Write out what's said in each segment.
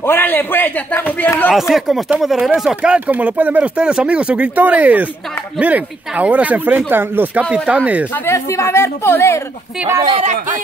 Órale, pues, ya estamos bien locos. Así es como estamos de regreso acá, como lo pueden ver ustedes, amigos suscriptores. Miren, ahora se enfrentan los capitanes. A ver si va a haber poder. Si va a haber aquí.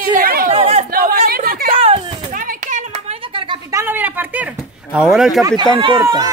¿Sabe qué? Lo más bonito que el capitán lo viera a partir. Ahora el capitán corta.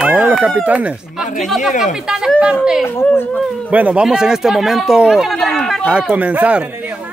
Ahora los capitanes. Aquí los dos capitanes parten. Bueno, vamos en este momento a comenzar.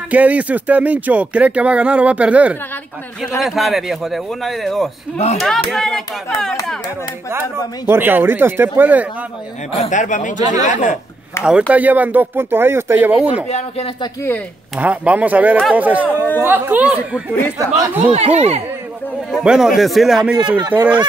¿Qué dice usted, Mincho? ¿Cree que va a ganar o va a perder? Aquí no se sabe, viejo, de una y de dos. No gano, Porque ahorita usted puede. Empatar para Mincho si gana. Ahorita llevan dos puntos ellos, usted lleva uno. ¿quién está aquí? Ajá, vamos a ver entonces. Bueno, decirles amigos suscriptores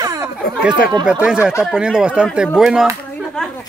que esta competencia se está poniendo bastante buena.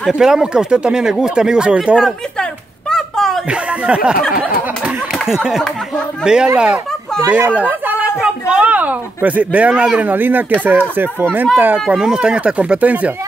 Esperamos que a usted también le guste, dijo la novia. Véala, véala. Pues sí, vean la adrenalina que se, se fomenta cuando uno está en esta competencia.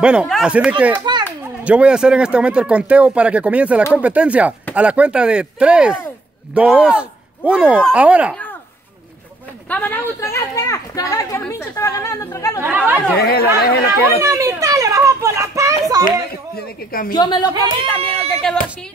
Bueno, así de que yo voy a hacer en este momento el conteo para que comience la competencia. A la cuenta de 3, 2, 1, ahora. Vamos, Naú, tragar, tragar. Tragar, que el mincho te va ganando, tragarlo. déjelo, déjelo que Una mitad le bajó por la panza. Tiene que caminar. Yo me lo comí también el que quedó aquí.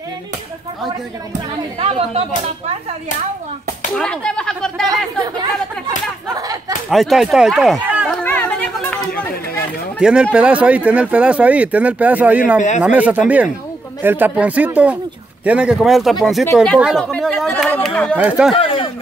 La mitad botó por la panza de agua. Tú no te vas a cortar esto. Cuidado, tres pedazos. Ahí está, ahí está, ahí está. Tiene el pedazo ahí, tiene el pedazo ahí, tiene el pedazo ahí en la, mesa también. El taponcito, tiene que comer el taponcito del coco. Ahí está.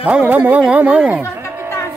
Vamos, vamos, vamos, vamos, vamos.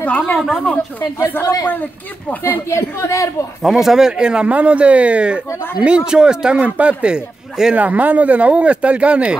Vamos, vamos. Sentí el Hacerlo por el poder. equipo. Sentí el poder, vos. Vamos a ver, en las manos de Mincho está un empate. En las manos de Naúm está el gane.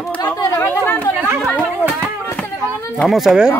Vamos a ver.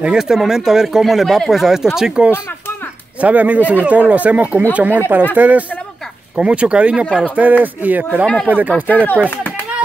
En este momento a ver cómo les va pues a estos chicos. Sabe amigos, sobre todo lo hacemos con mucho amor para ustedes, con mucho cariño para ustedes y esperamos pues de que a ustedes pues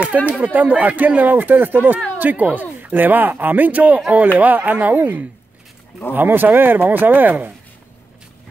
estén disfrutando. ¿A quién le va a ustedes estos dos chicos? ¿Le va a Mincho o le va a Naúm? Vamos a ver, vamos a ver.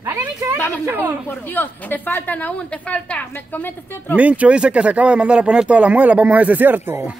Vale, Mincho, Vamos, por Dios. Te faltan aún, te falta. Me comete este otro. Mincho dice que se acaba de mandar a poner todas las muelas, vamos a ver si es cierto.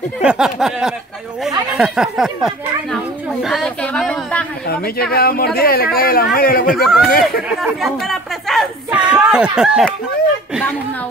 A ventaja. cada mordida le cae la muela y le vuelve a poner. La presencia.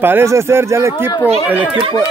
Parece ser ya el equipo, el equipo,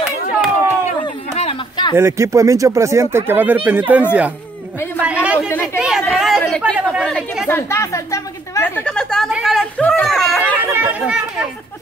el equipo de Mincho presidente que va a haber penitencia. Medio manejo, tenés que ir a tragar el equipo, por el equipo. Saltá, saltá, porque te vas. Siento que me está dando calentura.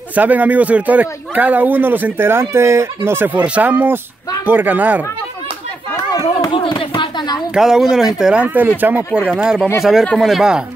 Saben amigos suscriptores, cada uno de los integrantes nos esforzamos por ganar. Cada uno de los integrantes luchamos por ganar. Vamos a ver cómo les va.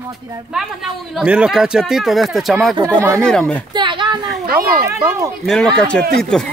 Miren los cachetitos de este chamaco, cómo se miran. Vamos, vamos. Miren los cachetitos.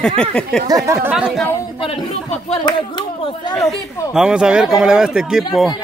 Vamos a ver cómo le va a este equipo.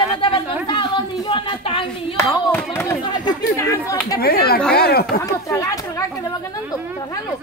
Yo no te he avergonzado, ni Jonathan, ni yo. Yo soy el capitán, soy el Mira la capitán. cara. Vamos, tragar, tragar, que le va ganando. Tragalo.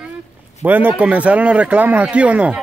Bueno, ¿comenzaron los reclamos aquí o no?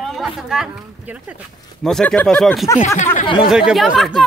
No sé qué pasó aquí. No sé qué pasó aquí.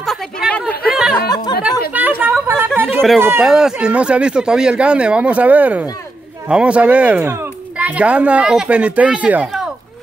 Preocupadas y no se ha visto todavía el gane. Vamos a ver. Vamos a ver. Gana o penitencia.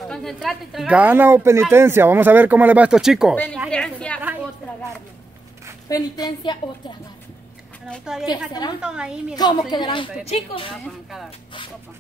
Concentrate y tragar. Gana o penitencia. Vamos a ver cómo les va a estos chicos. Penitencia o tragarlo. Penitencia o tragarlo. ¿Qué será? ¿Cómo quedarán estos chicos?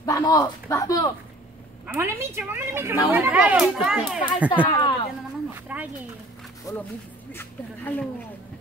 Vamos, vamos. Vámonos, Mincho, vámonos, Mincho. No, vámonos.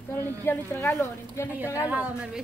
Pero limpiarlo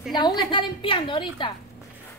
y aún está limpiando ahorita.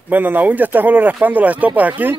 Bueno, Naún ya está solo raspando las estopas aquí.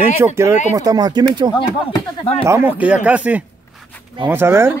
Eso, quiero ver cómo estamos aquí, te falta. Vamos, que ya casi. Vamos a ver.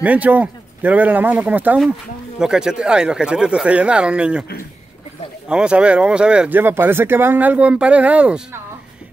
Mincho, quiero ver en la mano cómo estamos. Los cachetitos. Ay, los cachetitos se llenaron, niño. Vamos a ver, vamos a ver. Lleva, parece que van algo emparejados.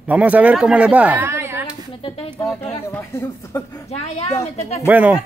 Vamos a ver cómo les va. Ya, ya, métete ahí, te lo tragas. Ya, ya, métete así, Bueno.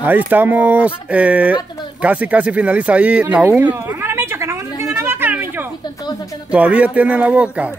Ahí estamos. eh, casi, casi finaliza ahí Naún. Todavía tiene en la boca.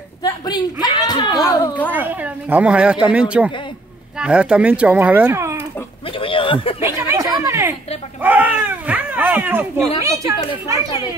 Vamos, allá está Mincho. Allá está Mincho, vamos a ver. Mincho, Mincho, vámonos. Trepa que me-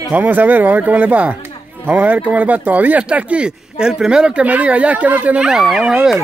Vamos. Le a ver, vamos a ver cómo les va. Vamos a ver cómo les va. Todavía está aquí. El primero que me diga ya es que no tiene nada. Vamos a ver.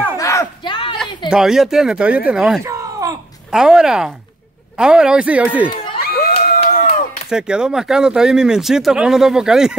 Todavía tiene, todavía tiene. Ahora, ahora, hoy sí, hoy sí. Se quedó mascando todavía mi minchito con unos dos bocadillos.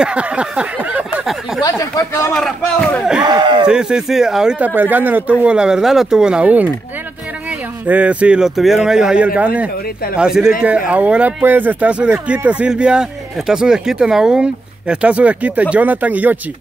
Igual se fue, quedó más raspado. Sí, sí, sí. Ahorita pues el gane lo tuvo, la verdad lo tuvo Nahum. ¿Ya lo tuvieron ellos? Eh, sí, lo tuvieron ellos ahí el gane. Así de que ahora pues está su desquite Silvia, está su desquite Nahum, está su desquite Jonathan y Yoshi.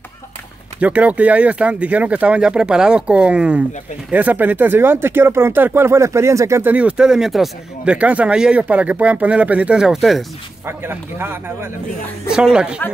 Yo creo que ya ellos están, dijeron que estaban ya preparados con esa penitencia. Yo antes quiero preguntar cuál fue la experiencia que han tenido ustedes mientras descansan ahí ellos para que puedan poner la penitencia a ustedes. A que las quijadas me duelen. Solo aquí. Todo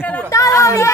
bien.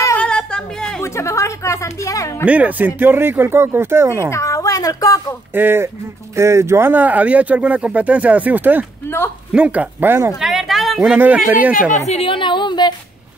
también. Mucho mejor que con la sandía. Mire, ¿sintió rico el coco usted o no? Estaba bueno el coco. Eh, eh, Joana, ¿había hecho alguna competencia así usted? No. Nunca. Bueno, La verdad, don una nueva experiencia. ¿verdad?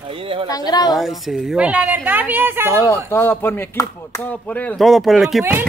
Dio una umbe. Sangrado. Ay, sí, Dios. Pues la verdad, fíjese, Todo, todo por mi equipo, todo por él. Todo por el don equipo. Will,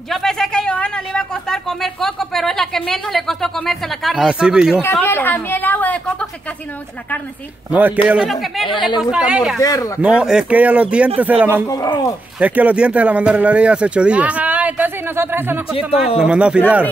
yo pensé que a Johanna le iba a costar comer coco, pero es la que menos le costó comerse la carne Así de coco. vi yo. A mí el agua de coco que casi no. La carne sí. No, es que ella lo- lo que menos A le él le costó gusta a ella. morderla. No, es que ella los dientes se la mandó. Es que los dientes se la mandó a arreglar ella hace ocho días. Ajá, entonces nosotros eso nos costó más. Los mandó a afilar.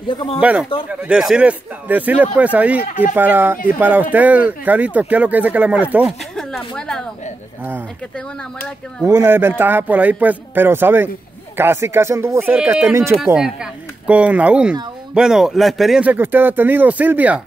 Yo como Bueno, decirles, decirles pues ahí y para y para usted, Carito, ¿qué es lo que dice que le molestó? La muela, don. Ah, Es que tengo una muela que me. hubo una desventaja por ahí pues, pero saben, casi casi anduvo cerca este Mincho con cerca. con Aún. Bueno, la experiencia que usted ha tenido, Silvia.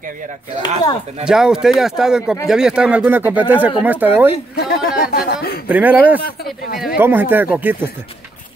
¿Ya usted ya ha estado en, ya había estado en alguna competencia como esta de hoy? No, la verdad no. ¿Primera vez? Sí, primera vez. ¿Cómo siente ese coquito usted?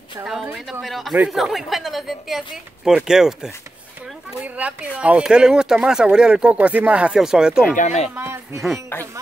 Estaba bueno, pero Rico. no muy bueno lo sentí así. ¿Por qué usted? Muy rápido. ¿A usted le gusta más saborear el coco así más hacia el suavetón?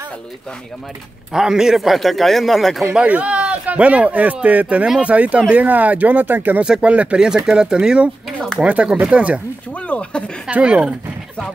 Saludito a amiga Mari. Ah, mire, pues está cayendo, anda con varios. Bueno, este, tenemos ahí también a Jonathan, que no sé cuál es la experiencia que él ha tenido con esta competencia. chulo. Chulo.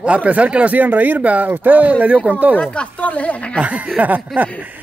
A pesar que lo hacían reír, ¿verdad? a usted le dio con todo.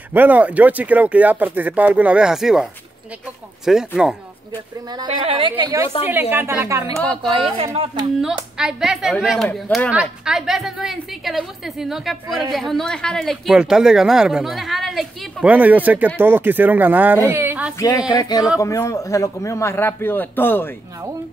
Bueno, Yoshi creo que ya ha participado alguna vez así, ¿va? De coco. ¿Sí? No. Yo es primera vez. Pero ve que yo, sí le encanta la carne coco, ahí se nota. No, hay veces no es, hay, hay veces no es en sí que le guste, sino que por de- no dejar el equipo. Por el tal de ganar, Por no ¿verdad? dejar el equipo. Bueno, yo sé que todos quisieron ganar. Así ¿Quién es, cree que lo comió, se lo comió más rápido de todos? eh? Aún.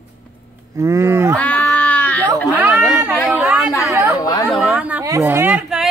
Mm, Ah, Johanna, Johanna. Johanna.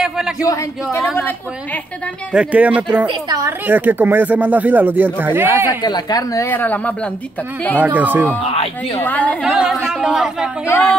Ella fue la que... Yo sentí que le volé- Este también. Es que ella me preguntó. sí estaba rico. Es que como ella se manda a afilar los dientes Lo que allá. pasa es que la carne de ella era la más blandita. Ah, que sí. Ay, Dios.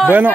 Bueno.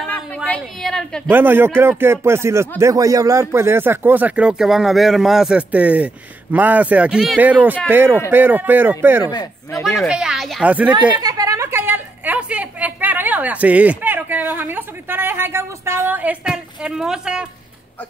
Bueno, yo creo que pues si los dejo ahí hablar pues de esas cosas, creo que van a haber más este más eh, aquí peros, peros, peros, peros, peros. Lo bueno que ya, ya. Así de No, que lo que esperamos que haya, eso sí, espero yo, ¿verdad? Sí. Espero que los amigos suscriptores les haya gustado esta hermosa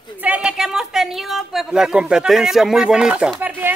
serie que hemos tenido. Pues, La competencia muy bonita. bien.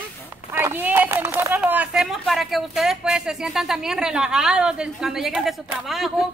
Allí este, nosotros lo hacemos para que ustedes pues se sientan también relajados de- cuando lleguen de su trabajo,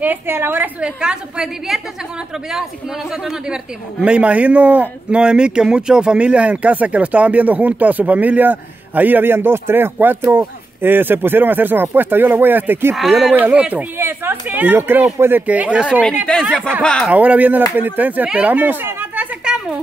este, a la hora de su descanso, pues diviértanse con nuestros videos así como nosotros nos divertimos. me imagino, Noemí, que muchas familias en casa que lo estaban viendo junto a su familia, ahí habían dos, tres, cuatro, eh, se pusieron a hacer sus apuestas. Yo le voy a este equipo, yo le voy al Claro otro. sí, sí, Y yo creo pues de que eso, Penitencia, papá. ahora viene la penitencia, esperamos.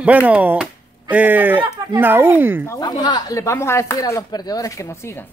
Bueno, eh, Naún, Vamos a, les vamos a decir a los perdedores que nos sigan.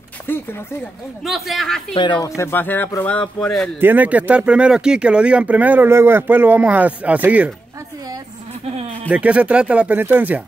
No seas así. Pero se va a ser aprobado por el... tiene que estar primero aquí, que lo digan primero, luego después lo vamos a, a seguir. Así es. ¿De qué se trata la penitencia?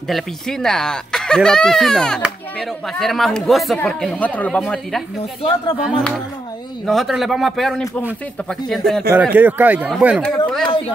De la piscina. De la piscina. Pero va a ser más jugoso porque nosotros los vamos a tirar. Nosotros vamos a darlos a ellos. Nosotros les vamos a pegar un empujoncito para que sientan el Para poder. que ellos caigan. Bueno,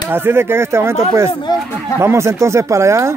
así de que en este momento pues vamos entonces para allá.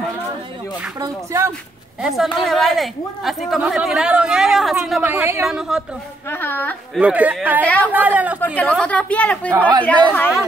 Producción. Eso no se vale. Así como se tiraron ellos, así nos vamos a tirar nosotros. Ajá. Lo que, A ellos nadie los Porque nosotros pie le pudimos haber tirado a ellos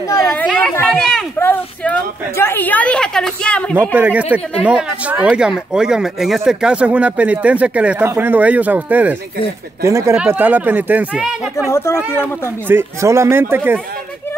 hicimos. nadie. Producción. Yo, y yo dije que lo hiciéramos. y no, pero en este, no, óigame, óigame, en este caso es una penitencia que le están poniendo ellos a ustedes. Tienen que respetar la penitencia. Porque nosotros nos tiramos también. Sí, solamente que,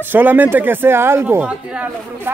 solamente que sea algo,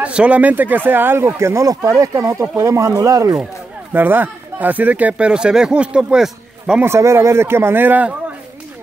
solamente que sea algo que no los parezca, nosotros podemos anularlo, ¿verdad? Así de que, pero se ve justo, pues, vamos a ver, a ver de qué manera.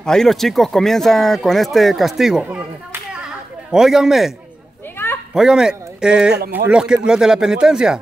Ahí los chicos comienzan con este castigo. Óiganme, óiganme, eh, los, que, los de la penitencia,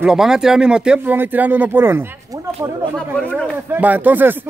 ¿los van a tirar al mismo tiempo o van a ir tirando uno por uno? Uno por uno dé el efecto. Va, entonces,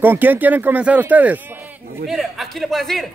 ¿con quién quieren comenzar ustedes? Mire, aquí le puedo decir.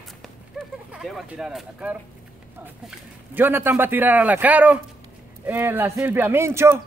¿Qué va a tirar a la cara? Jonathan va a tirar a la Caro, eh, la Silvia Mincho,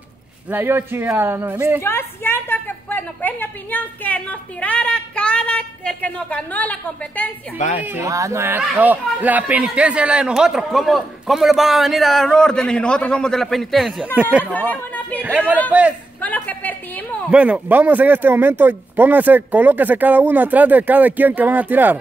la Yochi a la Noemí. Yo siento que, bueno, es mi opinión, que nos tirara cada el que nos ganó la competencia. Ah, no, no, la penitencia es la de nosotros. ¿Cómo, cómo les van a venir a dar órdenes y nosotros somos de la penitencia? No, tenemos una opinión Démosle, pues. con los que perdimos. Bueno, vamos en este momento, pónganse, colóquese cada uno atrás de cada quien que van a tirar.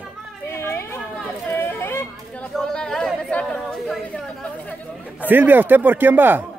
Silvia, ¿usted por quién va?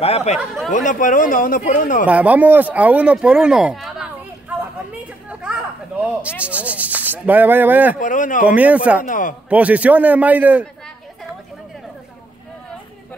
Vaya pues, uno por uno, uno por uno. Va, vamos a uno por uno. Vaya, vaya, vaya. por uno, Comienza. uno por uno. Posiciones, Maide.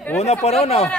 Uno por uno.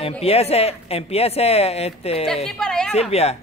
Empiece, empiece, este, aquí para allá. Silvia.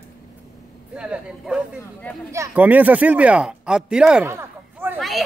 Comienza Silvia a tirar. Ahí,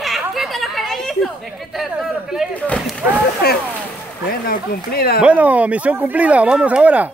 quita lo que le hizo. Bueno, cumplida. Bueno, misión cumplida. Vamos ahora.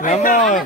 Vamos.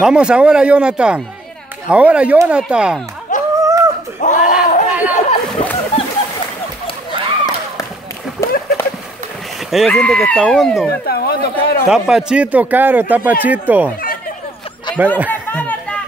Vamos ahora, Jonathan. Ahora, Jonathan. Ella siente que está hondo. Está hondo, caro. Está pachito, caro, está pachito. Bueno,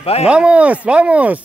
vamos, vamos.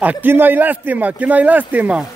Aquí no hay lástima, aquí no hay lástima.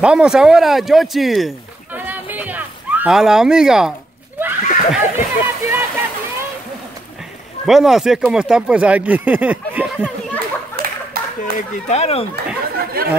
Vamos ahora, Yochi. A la amiga. A la amiga. Bueno, así es como están pues aquí. Te quitaron.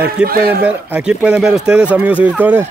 Aquí pueden ver, aquí pueden ver ustedes, amigos suscriptores.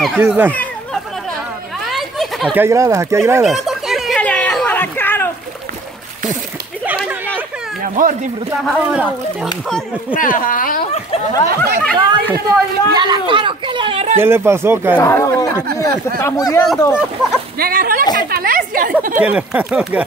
Aquí están. Aquí hay gradas, aquí hay gradas. Mi amor, disfrutás ahora. ¿Qué le pasó, cara? Mira, se está muriendo. Le agarró la catalesia. ¿Qué le pasó, cara?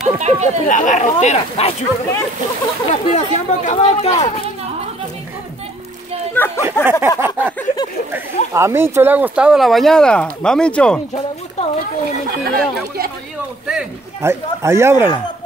Respiración boca a boca. A Mincho le ha gustado la bañada. ¿Va, Mincho? ¿Se le gusta mentira? Ahí, ahí ábrala.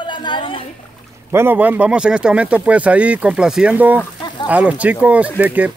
Bueno, bueno, vamos en este momento pues ahí complaciendo a los chicos de que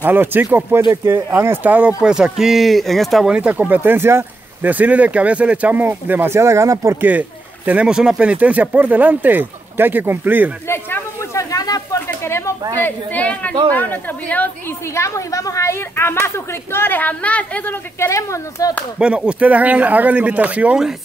a los chicos pues de que han estado pues aquí en esta bonita competencia, decirles de que a veces le echamos demasiada gana porque tenemos una penitencia por delante que hay que cumplir. Le echamos muchas ganas porque queremos que sean animados nuestros videos y sigamos y vamos a ir a más suscriptores, a más. Eso es lo que queremos nosotros. Bueno, ustedes hagan, hagan la invitación,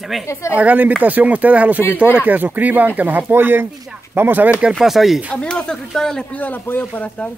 hagan la invitación ustedes a los suscriptores que se suscriban, que nos apoyen. Vamos a ver qué pasa ahí. Amigos suscriptores, les pido el apoyo para estar,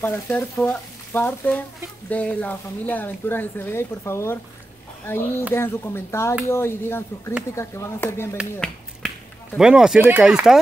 para ser parte de la familia de Aventuras SB y por favor ahí dejen su comentario y digan sus críticas que van a ser bienvenidas. Bueno, así es de que ahí está,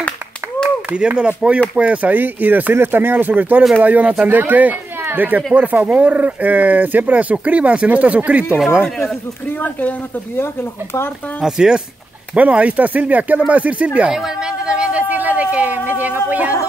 pidiendo el apoyo pues ahí y decirles también a los suscriptores, ¿verdad Jonathan? De que, de que por favor eh, siempre se suscriban si no está suscrito, ¿verdad? Que se suscriban, que vean nuestros videos, que los compartan. Así es. Bueno, ahí está Silvia. ¿Qué nos va a decir Silvia? Igualmente también decirles de que me sigan apoyando.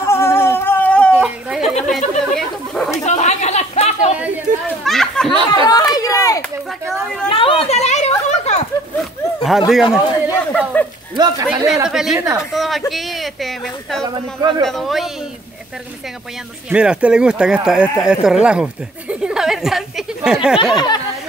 que gracias a Dios me. Ajá, díganos. Estoy contenta, feliz con todos aquí. Este, me ha gustado cómo hemos estado hoy y espero que me sigan apoyando siempre. Mira, a usted le gustan esta, esta, estos relajos. Usted. La verdad, sí.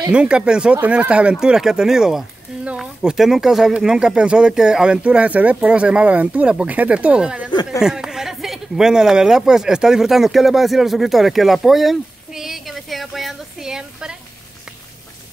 Nunca pensó tener estas aventuras que ha tenido, va. No, Usted nunca, nunca pensó de que Aventuras SB, por eso se llamaba Aventura, porque es de todo. la verdad no pensaba que fuera así. Bueno, la verdad, pues está disfrutando. ¿Qué le va a decir a los suscriptores? Que la apoyen. Sí, que me sigan apoyando siempre.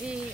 Y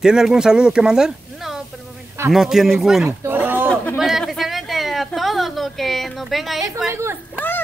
¿Tiene algún saludo que mandar? no, por el momento. No tiene ninguno. Bueno, especialmente a todos los que nos ven ahí. Pues,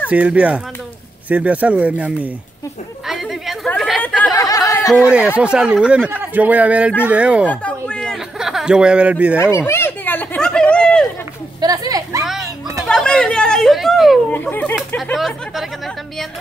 Silvia, mando... Silvia, salúdeme a mí. Ay, yo estoy viendo. Por eso, salúdeme. Yo voy a ver el video. Yo voy a ver el video. Pero así ve. ¡Familia de YouTube! A todos los suscriptores que nos están viendo.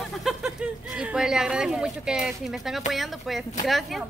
Y pues les agradezco mucho que si me están apoyando, pues gracias.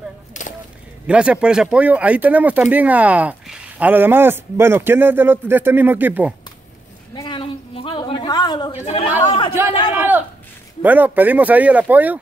Gracias por ese apoyo. Ahí tenemos también a, a los demás. Bueno, ¿quién es del otro- de este mismo equipo? Vengan mojados por acá. los Yo le he hablado. Bueno, pedimos ahí el apoyo.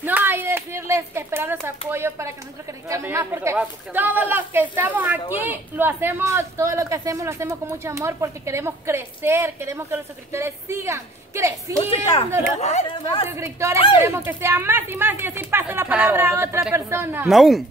No, ahí decirles que esperar su apoyo para que nosotros crezcamos más, porque todos los que estamos aquí lo hacemos, todo lo que hacemos lo hacemos con mucho amor porque queremos crecer, queremos que los suscriptores sigan creciendo, los, los suscriptores queremos que sean más y más y así pase la palabra a otra persona. Naum.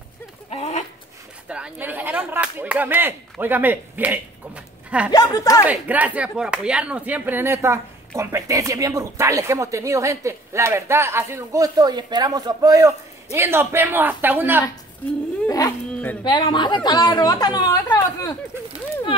Me dijeron rápido. Óigame, óigame, bien, como... Hombre, Gracias por apoyarnos siempre en esta competencia bien brutales que hemos tenido, gente. La verdad, ha sido un gusto y esperamos su apoyo. Y nos vemos hasta una... Vamos a aceptar la derrota nosotros.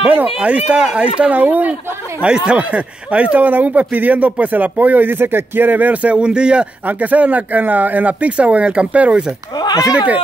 Bueno, ahí está, ahí está Naum. Ahí estaba, ahí estaba Naum pues pidiendo pues el apoyo y dice que quiere verse un día, aunque sea en la, en la, en la pizza o en el campero, dice. Así de que.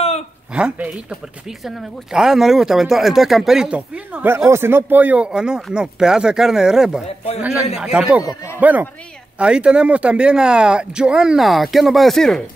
Ajá. Perito, porque pizza no me gusta. Ah, no le gusta, entonces, entonces camperito. Bueno, o si no pollo, o no, no, pedazo de carne de res, va. Tampoco. Bueno, ahí tenemos también a Joanna. ¿Qué nos va a decir?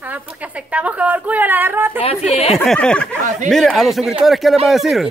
Ah, porque aceptamos con orgullo la derrota. Así es. Mire, a los suscriptores, ¿qué les va a decir?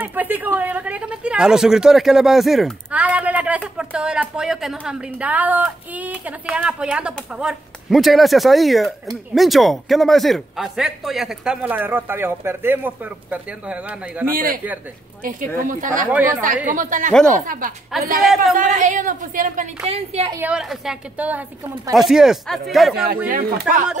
Ay, pues sí, como yo no quería que me tiraran. A los suscriptores, ¿qué les va a decir? Ah, darle las gracias por todo el apoyo que nos han brindado y que nos sigan apoyando, por favor. Muchas gracias ahí. eh, Mincho, ¿qué nos va a decir? Acepto y aceptamos la derrota, viejo. Perdimos, pero perdiendo se gana y ganando Mire. se pierde. Es que cómo están las cosas, cómo están las Bueno. cosas, va. Así la vez pasada ellos nos pusieron penitencia y ahora, o sea, que todos así como en pareja. Así es. Así Claro. es, estamos de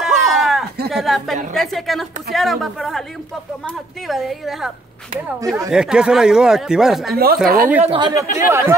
la, de la penitencia que nos pusieron, va, pero salí un poco más activa, de ahí deja, deja volar. Es que eso le ayudó a activarse. No salió, agüita. no salió activa, no.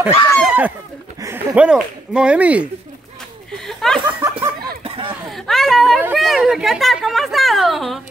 Bueno, Noemí, Hola, ¿qué tal? ¿Cómo ha estado?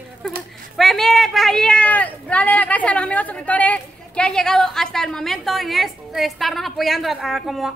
Pues mire, pues ahí eh, darle las gracias a los amigos suscriptores que han llegado hasta el momento en es- estarnos apoyando a, a- como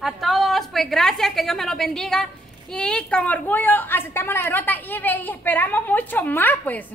a todos. Pues gracias, que Dios me los bendiga. Y con orgullo aceptamos la derrota y esperamos mucho más, pues.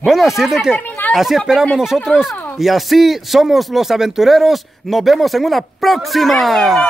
Bueno, así es de que así esperamos nosotros y así somos los aventureros. Nos vemos en una próxima.